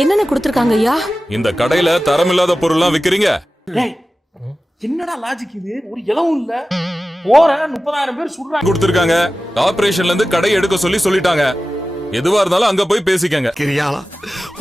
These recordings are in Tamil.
என்னென்ன கொடுத்துருக்காங்க ஐயா? இந்த கடையில தரமில்லாத பொருள்லாம் விக்கிறீங்க? என்னடா லாஜிக் இது? ஒரு இளவும் இல்ல. போற முப்பதாயிரம் பேர் சுடுறாங்க. கொடுத்திருக்காங்க. ஆபரேஷன்ல இருந்து கடை எடுக்க சொல்லி சொல்லிட்டாங்க. எதுவா இருந்தாலும் அங்க போய் பேசிக்கங்க. கிரியாளா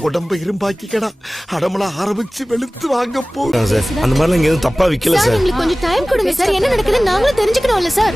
உடம்ப இரும்பாக்கிக்கடா. அடமலா ஆரம்பிச்சு வெளுத்து வாங்க போ. சார் அந்த மாதிரிலாம் இங்க எதுவும் தப்பா விக்கல சார் சார். எங்களுக்கு கொஞ்சம் டைம் கொடுங்க சார். என்ன நடக்குதுன்னு நாங்களும் தெரிஞ்சுக்கணும்ல சார்.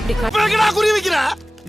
குறி வைக்கிற?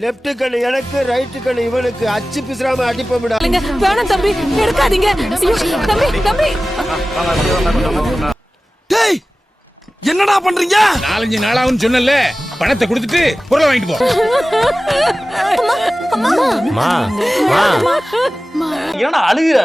லெஃப்ட் கண்ணு எனக்கு ரைட் கண்ணு இவனுக்கு. அச்சு பிசுறாம அடிப்பமிடா. வேணாம் தம்பி எடுக்காதீங்க. தம்பி தம்பி. டேய் என்னடா பண்றீங்க? நாலஞ்சு நாளாவும் சொன்னல பணத்தை கொடுத்துட்டு பொருளை வாங்கிட்டு போ. மா மா. ஏன்னா அழுகுற?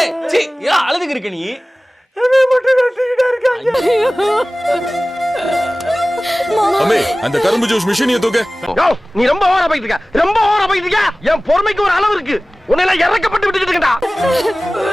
ஏய் சீ ஏன் அழுதுக்கு இருக்க நீ தம்பி அந்த கரும்பு ஜூஸ் மிஷினிய தூக்க. நீ ரொம்ப ஓவரா போயிட்டு இருக்க. ரொம்ப ஓவரா போயிட்டு இருக்க. என் பொறுமைக்கு ஒரு அளவு இருக்கு. உன்னை எல்லாம் இறக்கப்பட்டு விட்டுக்கிட்டு இருக்கடா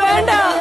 வேண்டாம்.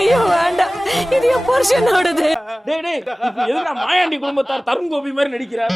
ஐயோ வேண்டாம். இது என் புருஷனோடது டேய் டேய் எதுக்கு மாயாண்டி குடும்பத்தார் தருண் கோபி மாதிரி நடிக்கிறார்?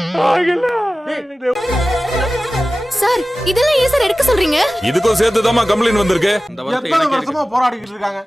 சார் இதெல்லாம் ஏன் சார் எடுக்க சொல்றீங்க? இதுக்கும் சேர்த்து கம்ப்ளைண்ட் வந்திருக்கு. எத்தனை வருஷமா போராடிக்கிட்டு இருக்காங்க?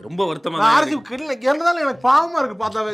ரொம்ப வருத்தமா நான் ஆர்ஜி கிட்ட இருந்தாலும் எனக்கு பாவமா இருக்கு பார்த்தாவே.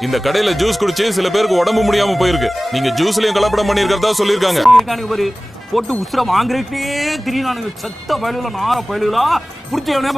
இந்த கடையில ஜூஸ் குடிச்சு சில பேருக்கு உடம்பு முடியாம போயிருக்கு. நீங்க ஜூஸ்லயும் கலப்படம் பண்ணிருக்கிறதா சொல்லிருக்காங்க இருக்கானுங்க பாரு போட்டு உசுர வாங்குறதுக்கே திரியானுங்க செத்த பயலுல நார பயலுகளா புடிச்ச எவனே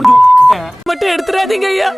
மட்டும் எடுத்துறாதீங்க ஐயா.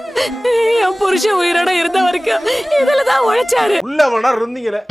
என் புருஷன் உயிரோட இருந்த வரைக்கும் இதுல தான் உழைச்சாரு. உள்ள நேரம் இருந்தீங்களே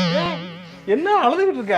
என்ன அழுதுகிட்டு இருக்க?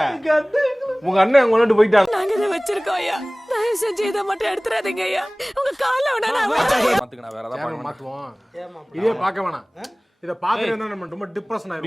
உங்க அண்ணன் கொண்டு போயிட்டாங்க. நாங்க இதை வச்சிருக்கோம் ஐயா. தயவு செஞ்சு இதை மட்டும் எடுத்துறாதீங்க ஐயா. உங்க கால வேணா நான். மாத்துக்கணும் வேற ஏதாவது மாத்துவோம் இதே பார்க்க வேணாம். இதை பார்த்துட்டு இருந்தா நம்ம ரொம்ப டிப்ரெஷன் ஆயிரும்